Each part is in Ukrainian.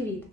Привіт!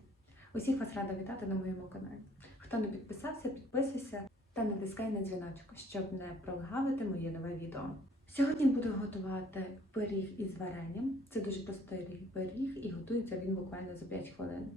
Усіх вас рада вітати на моєму каналі. Хто не підписався, підписуйся та натискай на дзвіночок, щоб не прогавити моє нове відео. Сьогодні буду готувати пиріг із варенням. Це дуже простий пиріг і готується він буквально за 5 хвилин.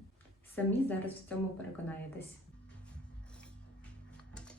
Самі зараз в цьому переконаєтесь.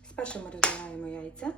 Спершу ми розбираємо яйця.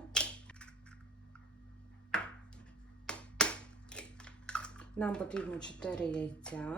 Нам потрібно 4 яйця.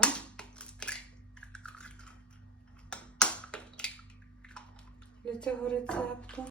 Для цього рецепту.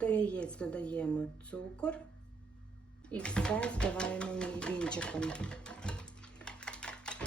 До яєць додаємо цукор і все збиваємо вінчиком.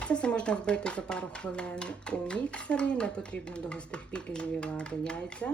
Це все можна збити за пару хвилин у міксері, не потрібно до густих піків звівати яйця.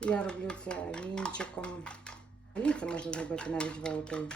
Я роблю це вінчиком. Це можна зробити навіть великою.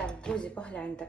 Так, друзі, погляньте.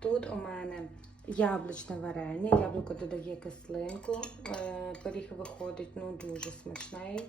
Тут у мене яблучне варення, яблуко додає кислинку, е, пиріг виходить ну, дуже смачний.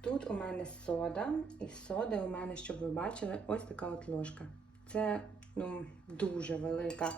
Тут у мене сода, і сода у мене, щоб ви бачили, ось така от ложка. Це ну, дуже велика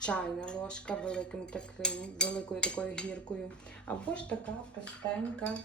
чайна ложка, великим таким, великою такою гіркою. Або ж така простенька,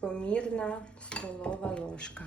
помірна столова ложка.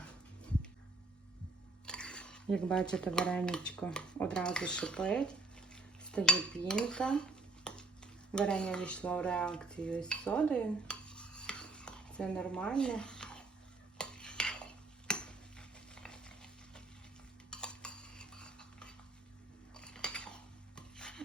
Як бачите, вареничко одразу шипить, стає пінка. Варення війшло в реакцію із содою. Це нормально.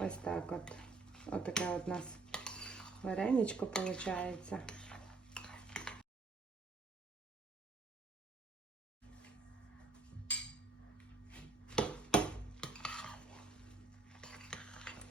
Ось так от. Ось таке от у нас вареничко виходить.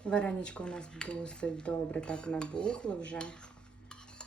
Вареничко у нас досить добре так набухло вже.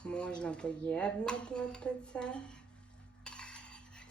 Можна поєднувати це.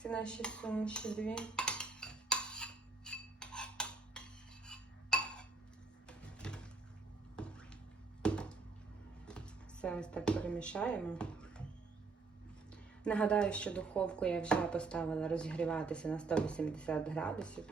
Ці наші суміші дві. Все ось так перемішаємо. Нагадаю, що духовку я вже поставила розігріватися на 180 градусів.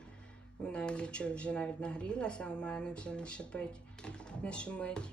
Вона вже вже навіть нагрілася, а у мене вже не шипить, не шумить.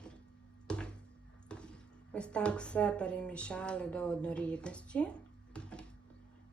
Ось так все перемішали до однорідності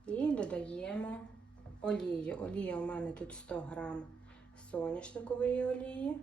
і додаємо олію. Олія у мене тут 100 грам соняшникової олії.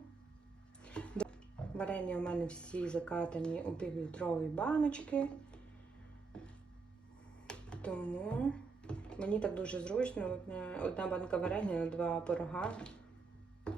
Варення у мене всі закатані у півлітрові баночки. Тому мені так дуже зручно. Одна банка варення на два порога.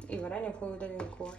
І варення в холодильнику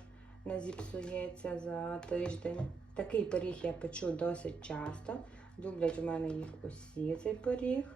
не зіпсується за тиждень. Такий пиріг я печу досить часто. Люблять у мене їх усі цей пиріг.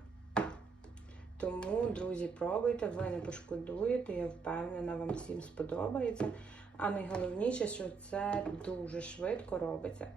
Тому, друзі, пробуйте, ви не пошкодуєте, я впевнена, вам всім сподобається. А найголовніше, що це дуже швидко робиться.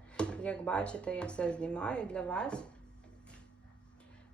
Як бачите, я все знімаю для вас.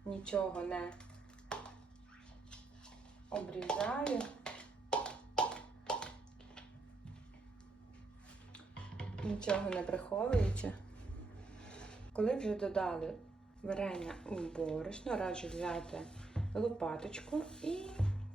Нічого не обрізаю. Нічого не приховуючи. Коли вже додали варення у борошно, раджу взяти лопаточку і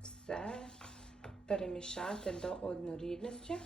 все перемішати до однорідності.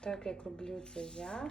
Так як роблю це я.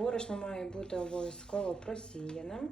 Борошно має бути обов'язково просіяним,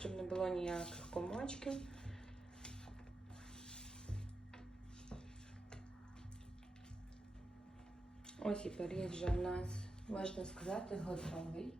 щоб не було ніяких комочків. Ось і пиріг вже в нас, можна сказати, готовий.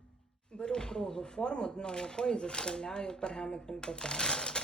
Беру круглу форму, дно якої заставляю пергаментним папером.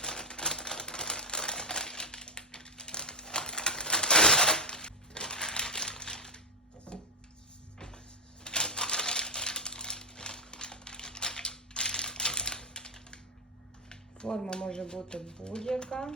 Форма може бути будь-яка.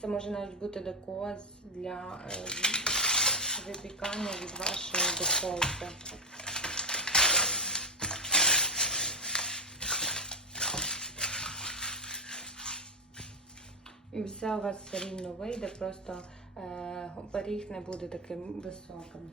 Це може навіть бути декоз для е, випікання від вашої духовки. І все у вас все рівно вийде, просто е, пиріг не буде таким високим.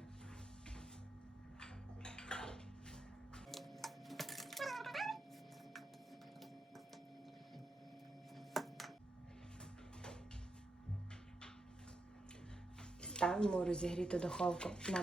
Ставимо розігріту духовку на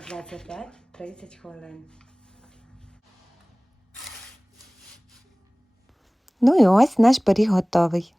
25-30 хвилин. Ну і ось наш пиріг готовий.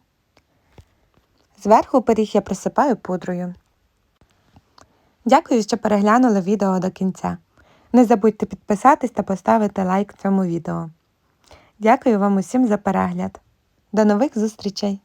Зверху пиріг я присипаю пудрою. Дякую, що переглянули відео до кінця. Не забудьте підписатись та поставити лайк цьому відео. Дякую вам усім за перегляд. До нових зустрічей!